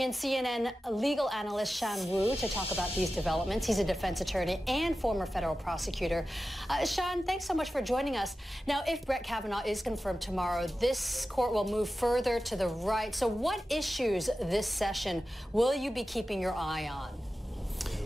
in CNN legal analyst Shan Wu to talk about these developments. He's a defense attorney and former federal prosecutor. Uh, Shan, thanks so much for joining us. Now, if Brett Kavanaugh is confirmed tomorrow, this court will move further to the right. So what issues this session will you be keeping your eye on?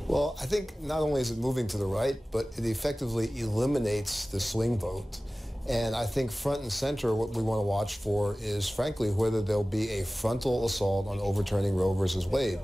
Well, I think not only is it moving to the right, but it effectively eliminates the swing vote. And I think front and center, what we want to watch for is, frankly, whether there'll be a frontal assault on overturning Roe versus Wade.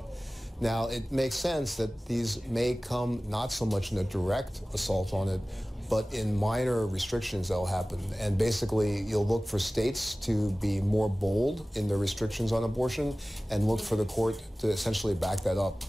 Now, it makes sense that these may come not so much in a direct assault on it, but in minor restrictions that'll happen. And basically, you'll look for states to be more bold in their restrictions on abortion and look for the court to essentially back that up.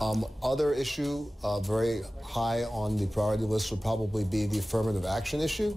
Um, other issue, uh, very high on the priority list would probably be the affirmative action issue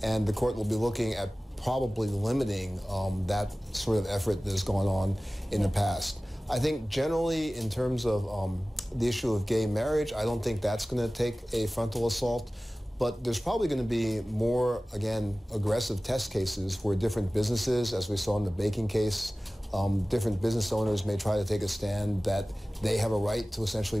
and the court will be looking at probably limiting um, that sort of effort that has gone on in the past. I think generally in terms of um, the issue of gay marriage, I don't think that's going to take a frontal assault. But there's probably going to be more, again, aggressive test cases where different businesses, as we saw in the baking case, um, different business owners may try to take a stand that they have a right to essentially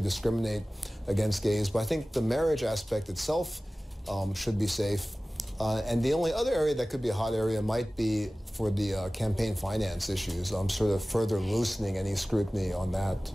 discriminate against gays. But I think the marriage aspect itself um, should be safe. Uh, and the only other area that could be a hot area might be for the uh, campaign finance issues. I'm sort of further loosening any scrutiny on that.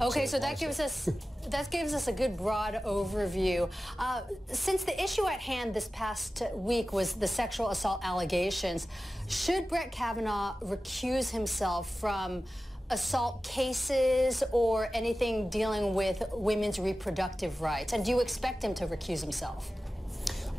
Okay, so that gives us that gives us a good broad overview. Uh, since the issue at hand this past week was the sexual assault allegations, should Brett Kavanaugh recuse himself from assault cases or anything dealing with women's reproductive rights? And do you expect him to recuse himself?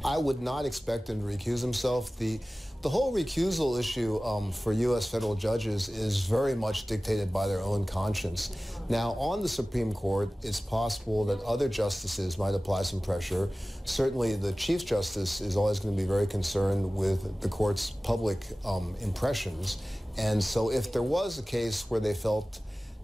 I would not expect him to recuse himself. The, the whole recusal issue um, for U.S. federal judges is very much dictated by their own conscience. Now, on the Supreme Court, it's possible that other justices might apply some pressure. Certainly, the Chief Justice is always going to be very concerned with the court's public um, impressions. And so if there was a case where they felt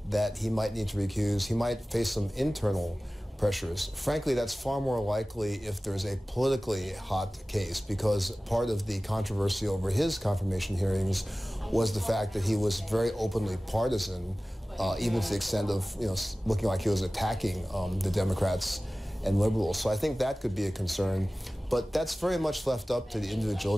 that he might need to recuse, he might face some internal pressures. Frankly, that's far more likely if there's a politically hot case because part of the controversy over his confirmation hearings was the fact that he was very openly partisan, uh, even to the extent of you know looking like he was attacking um, the Democrats and liberals. So I think that could be a concern. But that's very much left up to the individual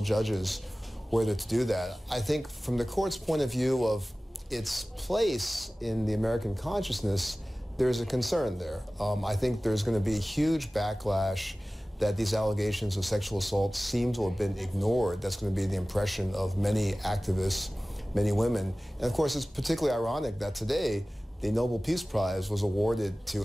judges whether to do that. I think from the court's point of view of its place in the American consciousness, there's a concern there. Um, I think there's going to be a huge backlash that these allegations of sexual assault seem to have been ignored. That's going to be the impression of many activists, many women. And of course, it's particularly ironic that today the Nobel Peace Prize was awarded to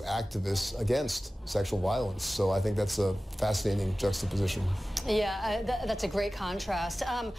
activists against sexual violence. So I think that's a fascinating juxtaposition. Yeah, uh, th that's a great contrast. Um,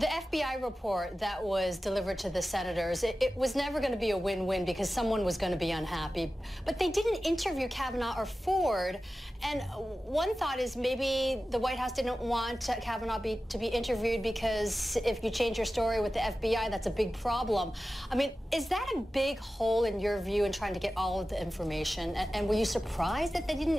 the FBI report that was delivered to the senators, it, it was never going to be a win-win because someone was going to be unhappy. But they didn't interview Kavanaugh or Ford. And one thought is maybe the White House didn't want Kavanaugh be, to be interviewed because if you change your story with the FBI, that's a big problem. I mean, is that a big hole in your view in trying to get all of the information? And, and were you surprised that they didn't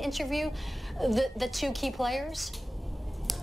interview the, the two key players?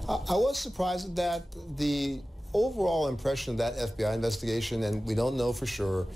I was surprised that the overall impression of that FBI investigation, and we don't know for sure,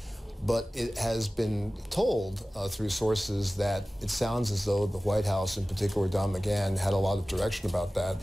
but it has been told uh, through sources that it sounds as though the White House, in particular Don McGahn, had a lot of direction about that.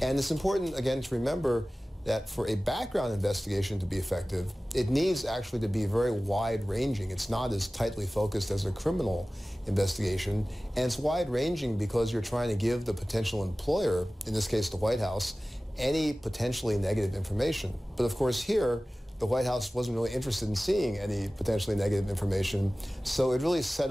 And it's important, again, to remember that for a background investigation to be effective, it needs actually to be very wide-ranging. It's not as tightly focused as a criminal investigation. And it's wide-ranging because you're trying to give the potential employer, in this case the White House, any potentially negative information. But of course here, the White House wasn't really interested in seeing any potentially negative information. So it really set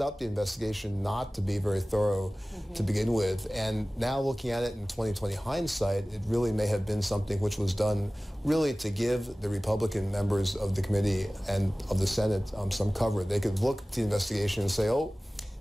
up the investigation not to be very thorough mm -hmm. to begin with. And now looking at it in 2020 hindsight, it really may have been something which was done really to give the Republican members of the committee and of the Senate um, some cover. They could look at the investigation and say, oh,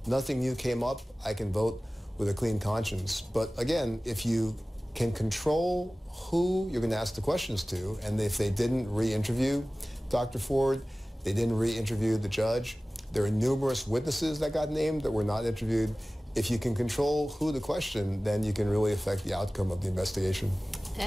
nothing new came up. I can vote with a clean conscience. But again, if you can control who you're going to ask the questions to. And if they didn't re-interview Dr. Ford, they didn't re-interview the judge. There are numerous witnesses that got named that were not interviewed. If you can control who to question, then you can really affect the outcome of the investigation.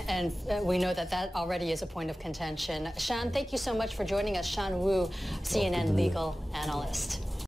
And uh, we know that that already is a point of contention. Shan, thank you so much for joining us. Shan Wu, CNN legal analyst.